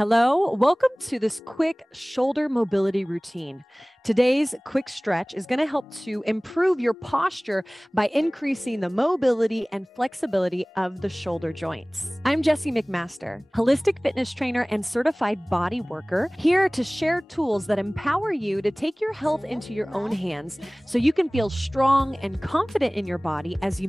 Hello, welcome to this quick shoulder mobility routine. Today's quick stretch is going to help to improve your posture by increasing the mobility and flexibility of the shoulder joints. I'm Jessi McMaster, holistic fitness trainer and certified body worker, here to share tools that empower you to take your health into your own hands so you can feel strong and confident in your body as you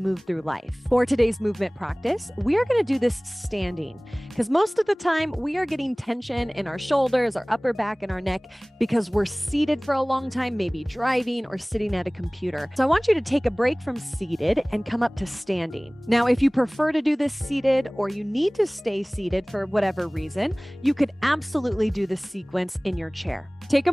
move through life. For today's movement practice, we are going to do this standing because most of the time we are getting tension in our shoulders, our upper back, and our neck because we're seated for a long time, maybe driving or sitting at a computer. So I want you to take a break from seated and come up to standing. Now, if you prefer to do this seated or you need to stay seated for whatever reason, you could absolutely do the sequence in your chair. Take a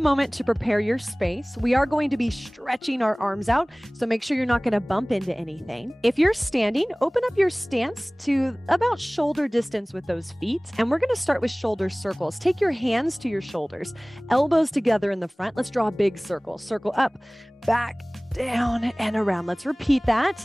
moment to prepare your space. We are going to be stretching our arms out, so make sure you're not going to bump into anything. If you're standing, open up your stance to about shoulder distance with those feet. And we're going to start with shoulder circles. Take your hands to your shoulders, elbows together in the front. Let's draw a big circle. Circle up, back, down, and around. Let's repeat that.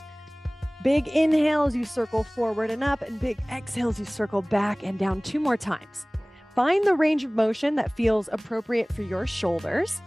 Big inhales, you circle forward and up, and big exhales, you circle back and down two more times. Find the range of motion that feels appropriate for your shoulders.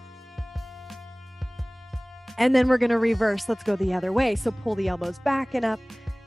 And then we're going to reverse. Let's go the other way. So pull the elbows back and up,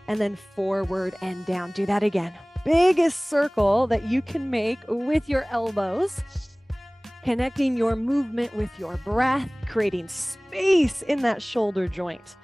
and then forward and down. Do that again. Biggest circle that you can make with your elbows, connecting your movement with your breath, creating space in that shoulder joint.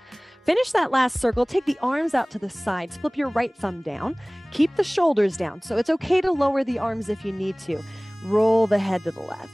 Finish that last circle. Take the arms out to the sides. Flip your right thumb down. Keep the shoulders down. So it's okay to lower the arms if you need to. Roll the head to the left.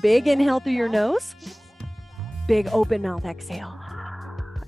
Big inhale through your nose. Big open mouth exhale.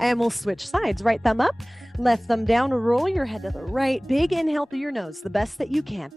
And we'll switch sides. Right thumb up, left thumb down. Roll your head to the right. Big inhale through your nose, the best that you can.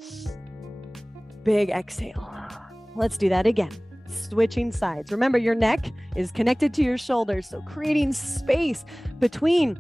Big exhale. Let's do that again switching sides. Remember, your neck is connected to your shoulders, so creating space between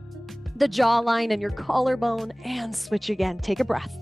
the jawline and your collarbone, and switch again. Take a breath.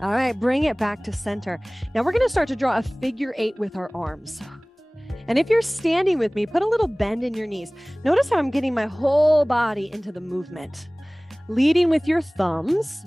All right, bring it back to center. Now we're going to start to draw a figure eight with our arms. And if you're standing with me, put a little bend in your knees. Notice how I'm getting my whole body into the movement. Leading with your thumbs,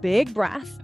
big breath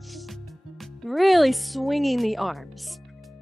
really swinging the arms.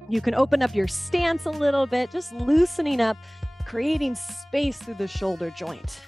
You can open up your stance a little bit, just loosening up, creating space through the shoulder joint.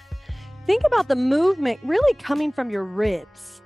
Think about the movement really coming from your ribs.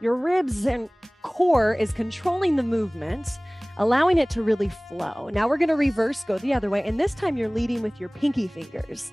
Your ribs and core is controlling the movement, allowing it to really flow. Now we're going to reverse, go the other way. And this time you're leading with your pinky fingers.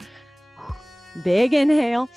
Big inhale,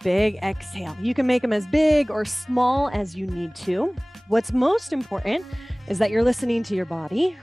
big exhale. You can make them as big or small as you need to. What's most important is that you're listening to your body,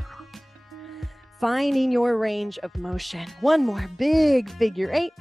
finding your range of motion. One more big figure eight,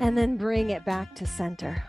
and then bring it back to center.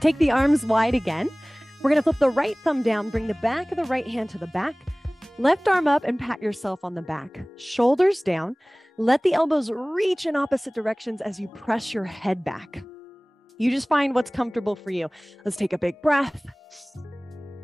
Take the arms wide again. We're going to flip the right thumb down, bring the back of the right hand to the back, left arm up, and pat yourself on the back. Shoulders down. Let the elbows reach in opposite directions as you press your head back. You just find what's comfortable for you. Let's take a big breath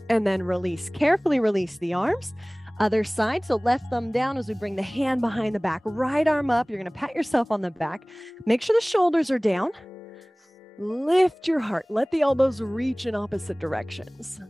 and then release. Carefully release the arms. Other side. So left thumb down as we bring the hand behind the back, right arm up. You're going to pat yourself on the back. Make sure the shoulders are down. Lift your heart. Let the elbows reach in opposite directions.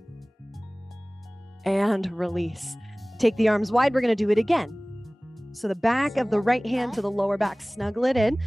And release. Take the arms wide. We're going to do it again. So the back of the right hand to the lower back, snuggle it in.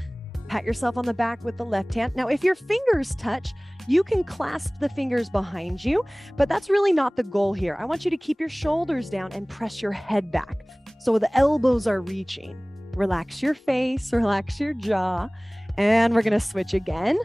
Pat yourself on the back with the left hand. Now, if your fingers touch, you can clasp the fingers behind you, but that's really not the goal here. I want you to keep your shoulders down and press your head back. So the elbows are reaching. Relax your face, relax your jaw, and we're going to switch again.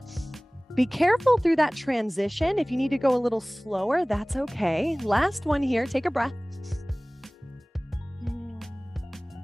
Be careful through that transition. If you need to go a little slower, that's okay. Last one here. Take a breath.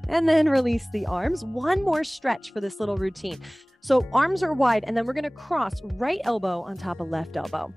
And then release the arms. One more stretch for this little routine. So arms are wide, and then we're going to cross right elbow on top of left elbow.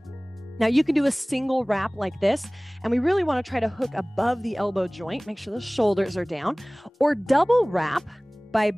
Now you can do a single wrap like this, and we really want to try to hook above the elbow joint, make sure the shoulders are down, or double wrap by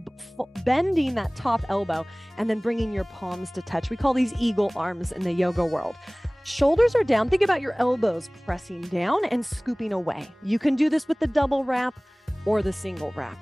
bending that top elbow and then bringing your palms to touch. We call these eagle arms in the yoga world. Shoulders are down. Think about your elbows pressing down and scooping away. You can do this with the double wrap or the single wrap.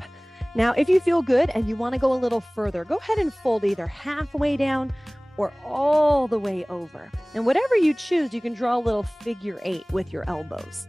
Now, if you feel good and you want to go a little further, go ahead and fold either halfway down or all the way over. And whatever you choose, you can draw a little figure eight with your elbows.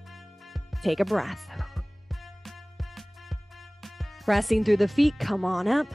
Take a breath. Pressing through the feet, come on up.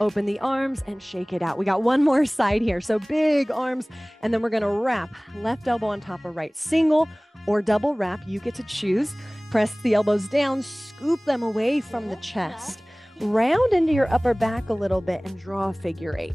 Open the arms and shake it out. We got one more side here. So big arms. And then we're going to wrap left elbow on top of right. Single or double wrap. You get to choose. Press the elbows down, scoop them away from the chest. Round into your upper back a little bit and draw a figure eight.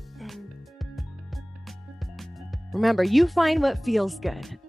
Remember, you find what feels good.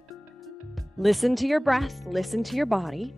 Listen to your breath, listen to your body.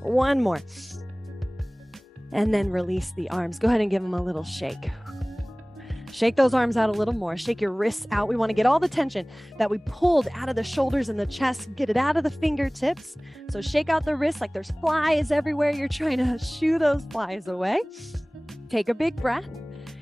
One more and then release the arms. Go ahead and give them a little shake. Shake those arms out a little more. Shake your wrists out. We want to get all the tension that we pulled out of the shoulders and the chest, get it out of the fingertips. So shake out the wrists like there's flies everywhere. You're trying to shoo those flies away. Take a big breath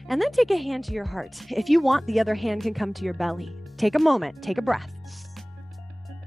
and then take a hand to your heart. If you want, the other hand can come to your belly. Take a moment, take a breath.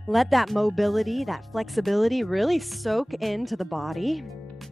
Let that mobility, that flexibility really soak into the body.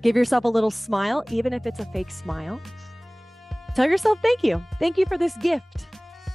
Give yourself a little smile, even if it's a fake smile. Tell yourself thank you. Thank you for this gift,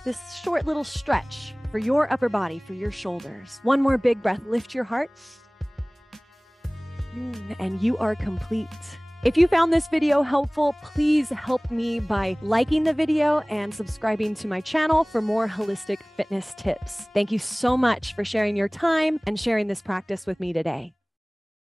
this short little stretch for your upper body, for your shoulders. One more big breath. Lift your heart. And you are complete. If you found this video helpful, please help me by liking the video and subscribing to my channel for more holistic fitness tips. Thank you so much for sharing your time and sharing this practice with me today.